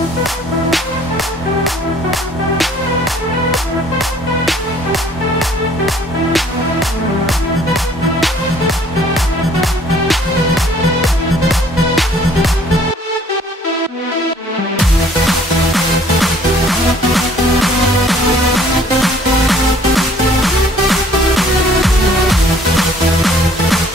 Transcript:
Thank